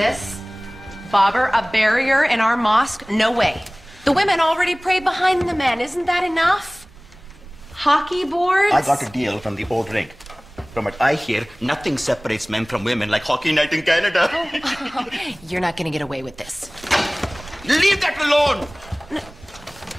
this? Baber, a barrier in our mosque? No way. The women already pray behind the men. Isn't that enough? Hockey boards? I got a deal from the old ring. From what I hear, nothing separates men from women like hockey night in Canada. Oh, you're not gonna get away with this. Leave that alone!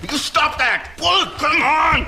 You stop that! Bull, come on!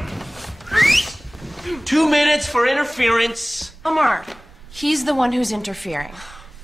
Two minutes for interference. Amaar, he's the one who's interfering.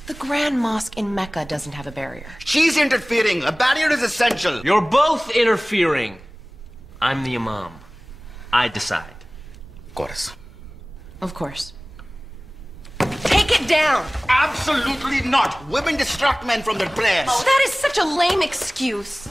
The Grand Mosque in Mecca doesn't have a barrier. She's interfering. A barrier is essential. You're both interfering. I'm the imam. I decide. Of course. Of course. Take it down! Absolutely not. Women distract men from their prayers. Oh, that is such a lame excuse.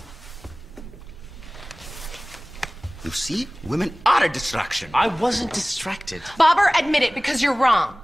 You see, women are a distraction. I wasn't distracted. Baber, admit it because you're wrong.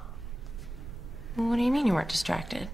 What do you mean you weren't distracted?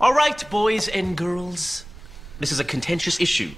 All right, boys and girls. This is a contentious issue.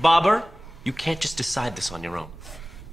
Baber, you can't just decide this on your own.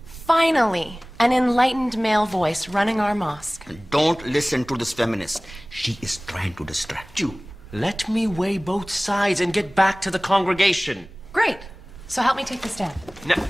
Finally, an enlightened male voice running our mosque. Don't listen to this feminist. She is trying to distract you. Let me weigh both sides and get back to the congregation. Great. So help me take this down. Now,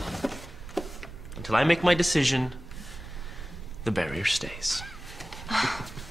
until I make my decision, the barrier stays.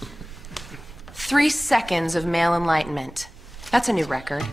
Three seconds of male enlightenment. That's a new record.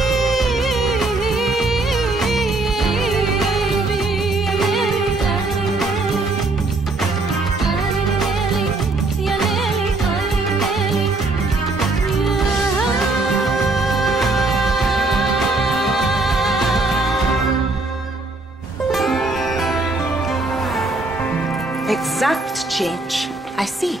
Exact change. I see.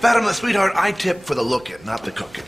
Fatima, sweetheart, I tip for the looking, not the cooking.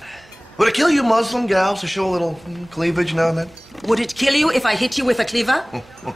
Would it kill you Muslim gals to show a little mm, cleavage now and then? Would it kill you if I hit you with a cleaver?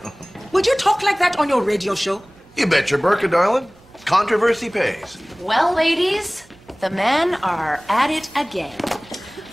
Would you talk like that on your radio show? You bet your burka, darling. Controversy pays. Well, ladies, the men are at it again.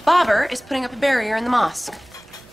Baber is putting up a barrier in the mosque.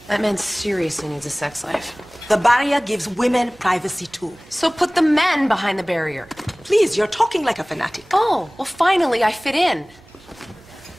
That man seriously needs a sex life. The barrier gives women privacy too. So put the men behind the barrier. Please, you're talking like a fanatic. Oh, well, finally, I fit in.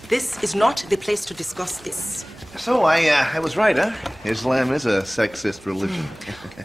This is not the place to discuss this. So I, uh, I was right, huh? Islam is a sexist religion.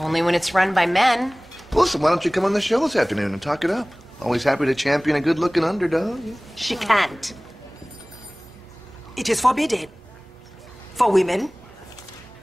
Only when it's run by men. Listen, why don't you come on the show this afternoon and talk it up? Always happy to champion a good-looking underdog. She can't. It is forbidden for women,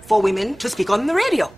for women to speak on the radio.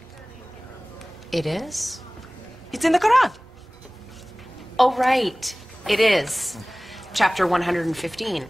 It is? It's in the Quran. Oh, right. It is. Chapter 115.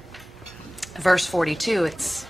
Verse 42. It's.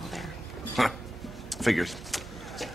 Well, there. Huh. Figures.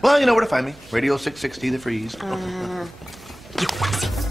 Well, you know where to find me. Radio 660, The Freeze. Uh-huh.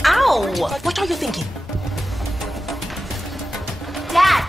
Ow! What are you thinking? Dad,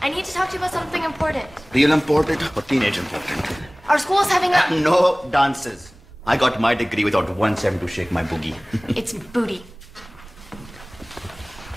I need to talk to you about something important. Real important or teenage important? Our school is having a. No dances. I got my degree without one cent to shake my boogie. It's booty.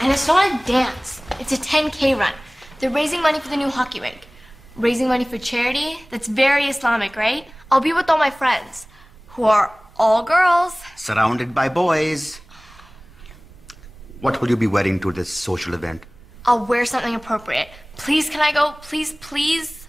And it's not a dance. It's a 10K run. They're raising money for the new hockey rink. Raising money for charity? That's very Islamic, right? I'll be with all my friends, who are all girls. Surrounded by boys. What will you be wearing to this social event? I'll wear something appropriate. Please, can I go? Please, please?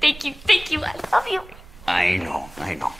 Thank you, thank you. I love you. I know, I know.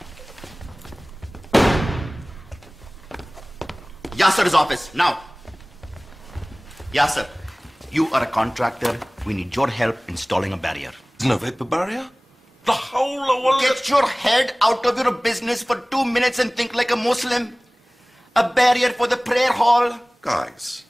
Yasir's office, now. Yasir, you are a contractor. We need your help installing a barrier. No vapor barrier? The whole of all Get your head out of your business for two minutes and think like a Muslim. A barrier for the prayer hall. Guys,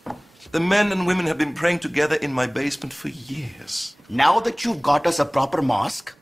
the men and women have been praying together in my basement for years. Now that you've got us a proper mosque,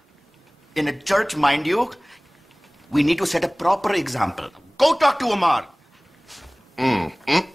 in a church, mind you, we need to set a proper example. Go talk to Amaar. Mm, mm.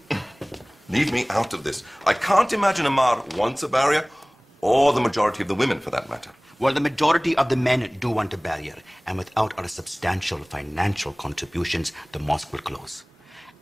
Leave me out of this. I can't imagine Amaar wants a barrier, or the majority of the women for that matter. Well, the majority of the men do want a barrier, and without our substantial financial contributions, the mosque will close.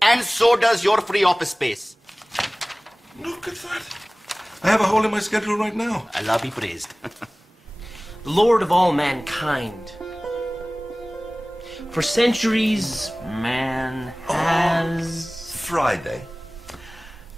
And so does your free office space. Look at that. I have a hole in my schedule right now. Allah be praised. The Lord of all mankind. For centuries, man oh, has. Friday.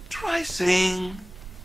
Try saying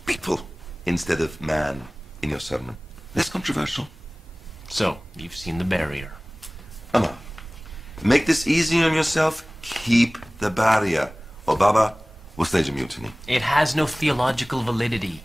people instead of man in your sermon. Less controversial. So, you've seen the barrier. Amaar, make this easy on yourself. Keep the barrier, or Baba will stage a mutiny. It has no theological validity.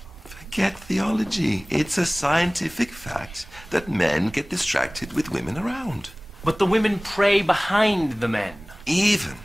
Forget theology. It's a scientific fact that men get distracted with women around. But the women pray behind the men. Even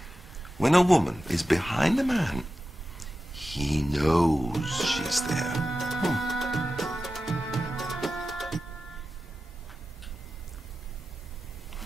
when a woman is behind a man, he knows she's there. Hmm.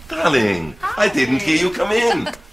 Darling, I didn't hear you come in.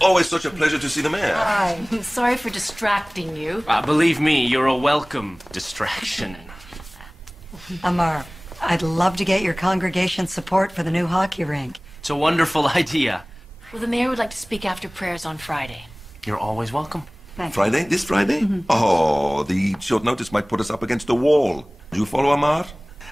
Always such a pleasure to see the mayor. Hi. Sorry for distracting you. Uh, believe me, you're a welcome distraction. Amaar, I'd love to get your congregation's support for the new hockey rink. It's a wonderful idea. Well, the mayor would like to speak after prayers on Friday. You're always welcome. Friday? This Friday? Oh, the short notice might put us up against a wall. Do you follow Amaar?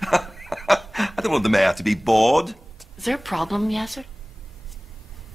I don't want the mayor to be bored. Is there a problem, Yasir?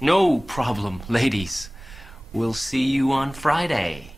No problem, ladies. We'll see you on Friday.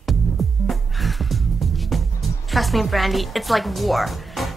Trust me, Brandy, it's like war.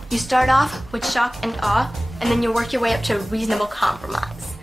You start off with shock and awe, and then you work your way up to a reasonable compromise.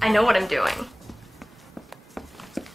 I know what I'm doing.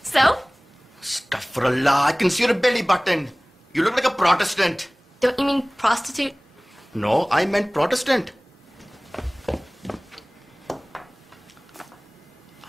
So, Stuff for Astaghfirullah, I can see your belly button. You look like a Protestant. don't you mean prostitute? No, I meant Protestant.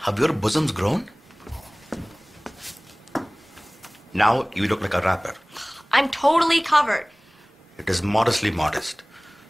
Have your bosoms grown? Now you look like a rapper. I'm totally covered. It is modestly modest.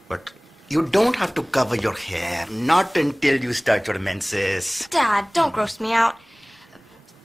But you don't have to cover your hair, not until you start your menses. Dad, don't gross me out.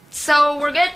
So, we're good?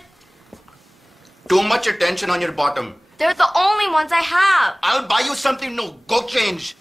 Too much attention on your bottom. They're the only ones I have. I'll buy you something new. Go change.